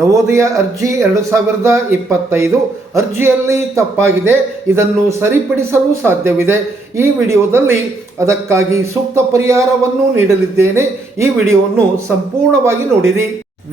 ನವೋದಯ ಅರ್ಜಿ ಎರಡು ಸಾವಿರದ ಇಪ್ಪತ್ತೈದು ಅರ್ಜಿಯಲ್ಲಿ ತಪ್ಪಾಗಿದೆ. ಇದನ್ನು ಸರಿಪಡಿಸಲು ಸಾಧ್ಯವಿದೆ. ಈ ವಿಡಿಯೋದಲ್ಲಿ ಅದಕ್ಕಾಗಿ ಸೂಕ್ತ ಪರಿಹಾರವನ್ನು ನೀಡಲಿದ್ದೇನೆ. ಈ ವಿಡಿಯೋವನ್ನು ಸಂಪೂರ್ಣವಾಗಿ ನೋಡಿರಿ.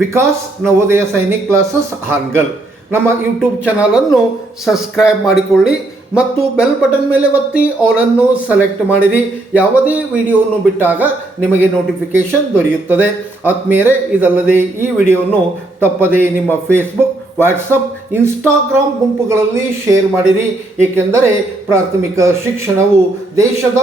ವಿಕಾಸ್ ನವೋದಯ ಸೈನಿಕ್ ಕ್ಲಾಸಸ್, ಹಾನ್ಗಲ್. ನಮ್ಮ ಯೂಟ್ಯೂಬ್ ಚಾನಲನ್ನು ಸಬ್ಸ್ಕ್ರೈಬ್ ಮಾಡಿಕೊಳ್ಳಿ. ಮತ್ತು ಬೆಲ್ ಬಟನ್ ಮೇಲೆ ಒತ್ತಿ ಅವರನ್ನು ಸೆಲೆಕ್ಟ್ ಮಾಡಿರಿ. ಯಾವುದೇ ವಿಡಿಯೋವನ್ನು ಬಿಟ್ಟಾಗ ನಿಮಗೆ ನೋಟಿಫಿಕೇಶನ್ ದೊರೆಯುತ್ತದೆ. ಆತ್ಮೀಯರೇ ಇದಲ್ಲದೆ ಈ ವಿಡಿಯೋವನ್ನು ತಪ್ಪದೇ ನಿಮ್ಮ ಫೇಸ್ಬುಕ್ ವಾಟ್ಸಪ್ ಇನ್ಸ್ಟಾಗ್ರಾಮ್ ಗುಂಪುಗಳಲ್ಲಿ ಶೇರ್ ಮಾಡಿರಿ. ಏಕೆಂದರೆ ಪ್ರಾಥಮಿಕ ಶಿಕ್ಷಣವು ದೇಶದ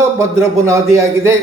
ಭದ್ರ ಬುನಾದಿಯಾಗಿದೆ.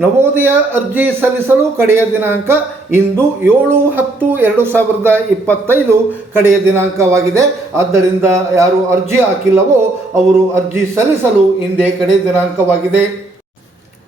ನವೋದಯ ಅರ್ಜಿ ಸಲ್ಲಿಸಲು ಕಡೆಯ ದಿನಾಂಕ ಇಂದು ಏಳು ಹತ್ತು ಎರಡು ಸಾವಿರದ ಇಪ್ಪತ್ತೈದು ಕಡೆಯ ದಿನಾಂಕವಾಗಿದೆ. ಆದ್ದರಿಂದ ಯಾರು ಅರ್ಜಿ ಹಾಕಿಲ್ಲವೋ ಅವರು ಅರ್ಜಿ ಸಲ್ಲಿಸಲು ಹಿಂದೆ ಕಡೆಯ ದಿನಾಂಕವಾಗಿದೆ.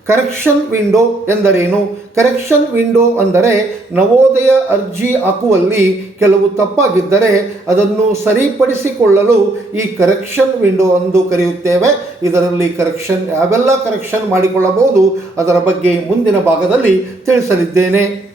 ಕರೆಕ್ಷನ್ ವಿಂಡೋ ಎಂದರೇನು? ಕರೆಕ್ಷನ್ ವಿಂಡೋ ಅಂದರೆ ನವೋದಯ ಅರ್ಜಿ ಹಾಕುವಲ್ಲಿ ಕೆಲವು ತಪ್ಪಾಗಿದ್ದರೆ ಅದನ್ನು ಸರಿಪಡಿಸಿಕೊಳ್ಳಲು ಈ ಕರೆಕ್ಷನ್ ವಿಂಡೋ ಎಂದು ಕರೆಯುತ್ತೇವೆ. ಇದರಲ್ಲಿ ಕರೆಕ್ಷನ್ ಯಾವೆಲ್ಲ ಕರೆಕ್ಷನ್ ಮಾಡಿಕೊಳ್ಳಬಹುದು ಅದರ ಬಗ್ಗೆ ಮುಂದಿನ ಭಾಗದಲ್ಲಿ ತಿಳಿಸಲಿದ್ದೇನೆ.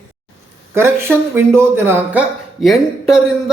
ಕರೆಕ್ಷನ್ ವಿಂಡೋ ದಿನಾಂಕ ಎಂಟರಿಂದ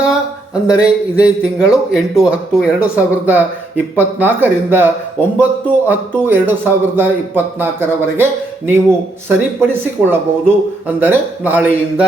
ಅಂದರೆ ಇದೇ ತಿಂಗಳು ಎಂಟು ಹತ್ತು ಎರಡು ಸಾವಿರದ ಇಪ್ಪತ್ತ್ನಾಲ್ಕರಿಂದ ಒಂಬತ್ತು ಹತ್ತು ಎರಡು ಸಾವಿರದ ಇಪ್ಪತ್ತ್ನಾಲ್ಕರವರೆಗೆ ನೀವು ಸರಿಪಡಿಸಿಕೊಳ್ಳಬಹುದು ಅಂದರೆ ನಾಳೆಯಿಂದ.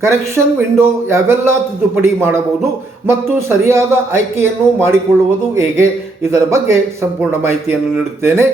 ಕರೆಕ್ಷನ್ ವಿಂಡೋ ಯಾವೆಲ್ಲ ತಿದ್ದುಪಡಿ ಮಾಡಬಹುದು ಮತ್ತು ಸರಿಯಾದ ಆಯ್ಕೆಯನ್ನು ಮಾಡಿಕೊಳ್ಳುವುದು ಹೇಗೆ? ಇದರ ಬಗ್ಗೆ ಸಂಪೂರ್ಣ ಮಾಹಿತಿಯನ್ನು ನೀಡುತ್ತೇನೆ.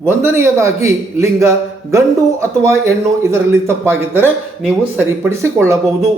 ಒಂದನೆಯದಾಗಿ, ಲಿಂಗ, ಗಂಡು ಅಥವಾ ಹೆಣ್ಣು ಇದರಲ್ಲಿ ತಪ್ಪಾಗಿದ್ದರೆ ನೀವು ಸರಿಪಡಿಸಿಕೊಳ್ಳಬಹುದು.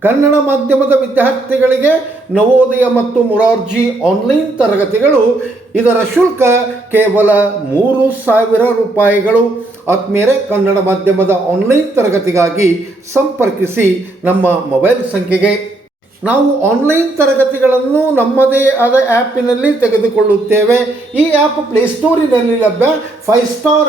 ಕನ್ನಡ ಮಾಧ್ಯಮದ ವಿದ್ಯಾರ್ಥಿಗಳಿಗೆ ನವೋದಯ ಮತ್ತು ಮುರಾರ್ಜಿ ಆನ್ಲೈನ್ ತರಗತಿಗಳು, ಇದರ ಶುಲ್ಕ ಕೇವಲ ಮೂರು ಸಾವಿರ ರೂಪಾಯಿಗಳು. ಆತ್ಮೀಯರೇ, ಕನ್ನಡ ಮಾಧ್ಯಮದ ಆನ್ಲೈನ್ ತರಗತಿಗಾಗಿ ಸಂಪರ್ಕಿಸಿ ನಮ್ಮ ಮೊಬೈಲ್ ಸಂಖ್ಯೆಗೆ. ನಾವು ಆನ್ಲೈನ್ ತರಗತಿಗಳನ್ನು ನಮ್ಮದೇ ಆದ ಆ್ಯಪಿನಲ್ಲಿ ತೆಗೆದುಕೊಳ್ಳುತ್ತೇವೆ. ಈ ಆ್ಯಪ್ ಪ್ಲೇಸ್ಟೋರಿನಲ್ಲಿ ಲಭ್ಯ ಫೈವ್ ಸ್ಟಾರ್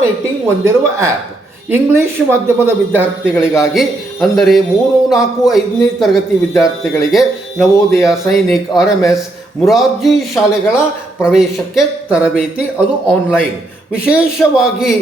ರೇಟಿಂಗ್ ಹೊಂದಿರುವ ಆ್ಯಪ್. ಇಂಗ್ಲಿಷ್ ಮಾಧ್ಯಮದ ವಿದ್ಯಾರ್ಥಿಗಳಿಗಾಗಿ, ಅಂದರೆ ಮೂರು, ನಾಲ್ಕು, ಐದನೇ ತರಗತಿ ವಿದ್ಯಾರ್ಥಿಗಳಿಗೆ Navodaya Sainik, R M S, Morarji ಶಾಲೆಗಳ ಪ್ರವೇಶಕ್ಕೆ ತರಬೇತಿ ಅದು ಆನ್ಲೈನ್. ವಿಶೇಷವಾಗಿ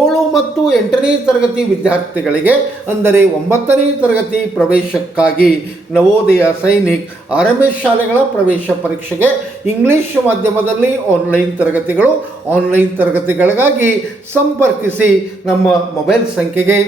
ಏಳು ಮತ್ತು ಎಂಟನೇ ತರಗತಿ ವಿದ್ಯಾರ್ಥಿಗಳಿಗೆ, ಅಂದರೆ ಒಂಬತ್ತನೇ ತರಗತಿ ಪ್ರವೇಶಕ್ಕಾಗಿ ನವೋದಯ ಸೈನಿಕ್ ಆರ್ ಶಾಲೆಗಳ ಪ್ರವೇಶ ಪರೀಕ್ಷೆಗೆ ಇಂಗ್ಲಿಷ್ ಮಾಧ್ಯಮದಲ್ಲಿ ಆನ್ಲೈನ್ ತರಗತಿಗಳು, ಆನ್ಲೈನ್ ತರಗತಿಗಳಿಗಾಗಿ ಸಂಪರ್ಕಿಸಿ ನಮ್ಮ ಮೊಬೈಲ್ ಸಂಖ್ಯೆಗೆ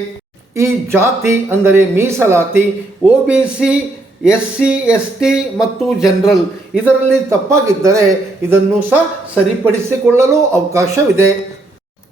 ಈ ಜಾತಿ ಅಂದರೆ ಮೀಸಲಾತಿ, O B C S C, S T ಮತ್ತು ಜನರಲ್. ಇದರಲ್ಲಿ ತಪ್ಪಾಗಿದ್ದರೆ ಇದನ್ನು ಸಹ ಸರಿಪಡಿಸಿಕೊಳ್ಳಲು ಅವಕಾಶವಿದೆ.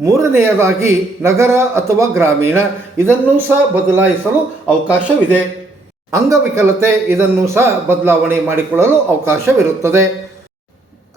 ಮೂರನೆಯದಾಗಿ ನಗರ ಅಥವಾ ಗ್ರಾಮೀಣ. ಇದನ್ನು ಸಹ ಬದಲಾಯಿಸಲು ಅವಕಾಶವಿದೆ. ಅಂಗವಿಕಲತೆ. ಇದನ್ನು ಸಹ ಬದಲಾವಣೆ ಮಾಡಿಕೊಳ್ಳಲು ಅವಕಾಶವಿರುತ್ತದೆ.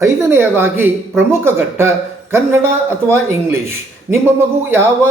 ಐದನೆಯದಾಗಿ ಪ್ರಮುಖ ಘಟ್ಟ ಕನ್ನಡ ಅಥವಾ ಇಂಗ್ಲಿಷ್. ನಿಮ್ಮ ಮಗು ಯಾವ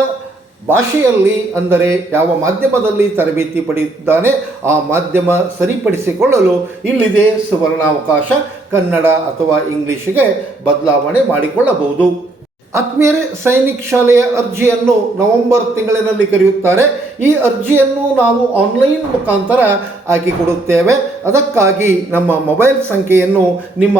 ಭಾಷೆಯಲ್ಲಿ ಅಂದರೆ ಯಾವ ಮಾಧ್ಯಮದಲ್ಲಿ ತರಬೇತಿ ಪಡೆಯುತ್ತಾನೆ ಆ ಮಾಧ್ಯಮ ಸರಿಪಡಿಸಿಕೊಳ್ಳಲು ಇಲ್ಲಿದೆ ಸುವರ್ಣಾವಕಾಶ, ಕನ್ನಡ ಅಥವಾ ಇಂಗ್ಲಿಷ್ಗೆ ಬದಲಾವಣೆ ಮಾಡಿಕೊಳ್ಳಬಹುದು. ಆತ್ಮೀಯರೇ, ಸೈನಿಕ್ ಶಾಲೆಯ ಅರ್ಜಿಯನ್ನು ನವೆಂಬರ್ ತಿಂಗಳಿನಲ್ಲಿ ಕರೆಯುತ್ತಾರೆ. ಈ ಅರ್ಜಿಯನ್ನು ನಾವು ಆನ್ಲೈನ್ ಮುಖಾಂತರ ಹಾಕಿಕೊಡುತ್ತೇವೆ. ಅದಕ್ಕಾಗಿ ನಮ್ಮ ಮೊಬೈಲ್ ಸಂಖ್ಯೆಯನ್ನು ನಿಮ್ಮ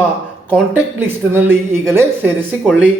ಕಾಂಟ್ಯಾಕ್ಟ್ ಲಿಸ್ಟ್ನಲ್ಲಿ ಈಗಲೇ ಸೇರಿಸಿಕೊಳ್ಳಿ.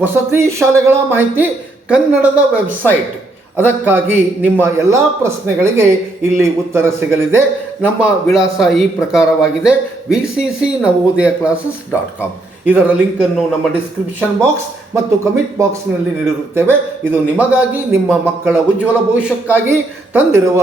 ವಸತಿ ಶಾಲೆಗಳ ಮಾಹಿತಿ ಕನ್ನಡದ ವೆಬ್ಸೈಟ್. ಅದಕ್ಕಾಗಿ ನಿಮ್ಮ ಎಲ್ಲ ಪ್ರಶ್ನೆಗಳಿಗೆ ಇಲ್ಲಿ ಉತ್ತರ ಸಿಗಲಿದೆ. ನಮ್ಮ ವಿಳಾಸ ಈ ಪ್ರಕಾರವಾಗಿದೆ. V C C Navodaya classes dot com ಇದರ ಲಿಂಕನ್ನು ನಮ್ಮ ಡಿಸ್ಕ್ರಿಪ್ಷನ್ ಬಾಕ್ಸ್ ಮತ್ತು ಕಮಿಟ್ ಬಾಕ್ಸ್ನಲ್ಲಿ ನೀಡಿರುತ್ತೇವೆ. ಇದು ನಿಮಗಾಗಿ, ನಿಮ್ಮ ಮಕ್ಕಳ ಉಜ್ವಲ ಭವಿಷ್ಯಕ್ಕಾಗಿ ತಂದಿರುವ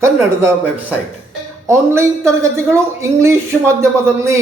ಕನ್ನಡದ ವೆಬ್ಸೈಟ್. ಆನ್ಲೈನ್ ತರಗತಿಗಳು ಇಂಗ್ಲಿಷ್ ಮಾಧ್ಯಮದಲ್ಲಿ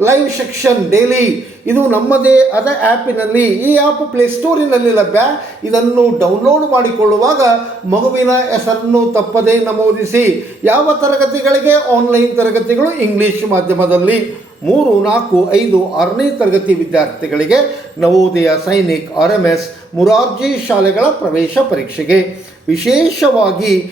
ಲೈವ್ ಸೆಕ್ಷನ್ ಡೈಲಿ ಇದು ನಮ್ಮದೇ ಆದ ಆ್ಯಪಿನಲ್ಲಿ ಈ ಆ್ಯಪ್ ಪ್ಲೇಸ್ಟೋರಿನಲ್ಲಿ ಲಭ್ಯ. ಇದನ್ನು ಡೌನ್ಲೋಡ್ ಮಾಡಿಕೊಳ್ಳುವಾಗ ಮಗುವಿನ ಹೆಸರನ್ನು ತಪ್ಪದೇ ನಮೂದಿಸಿ. ಯಾವ ತರಗತಿಗಳಿಗೆ? ಆನ್ಲೈನ್ ತರಗತಿಗಳು ಇಂಗ್ಲೀಷ್ ಮಾಧ್ಯಮದಲ್ಲಿ. ಮೂರು, ನಾಲ್ಕು, ಐದು, ಆರನೇ ತರಗತಿ ವಿದ್ಯಾರ್ಥಿಗಳಿಗೆ Navodaya Sainik, R M S Morarji ಶಾಲೆಗಳ ಪ್ರವೇಶ ಪರೀಕ್ಷೆಗೆ. ವಿಶೇಷವಾಗಿ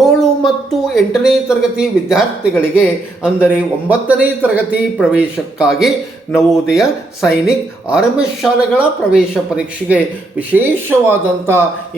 ಏಳು ಮತ್ತು ಎಂಟನೇ ತರಗತಿ ವಿದ್ಯಾರ್ಥಿಗಳಿಗೆ, ಅಂದರೆ ಒಂಬತ್ತನೇ ತರಗತಿ ಪ್ರವೇಶಕ್ಕಾಗಿ ನವೋದಯ ಸೈನಿಕ್ ಆರ್ ಶಾಲೆಗಳ ಪ್ರವೇಶ ಪರೀಕ್ಷೆಗೆ ವಿಶೇಷವಾದಂಥ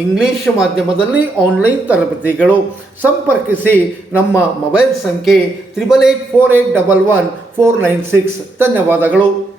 ಇಂಗ್ಲಿಷ್ ಮಾಧ್ಯಮದಲ್ಲಿ ಆನ್ಲೈನ್ ತರಬೇತಿಗಳು ಸಂಪರ್ಕಿಸಿ ನಮ್ಮ ಮೊಬೈಲ್ ಸಂಖ್ಯೆ triple eight four eight double one four nine six. ಧನ್ಯವಾದಗಳು.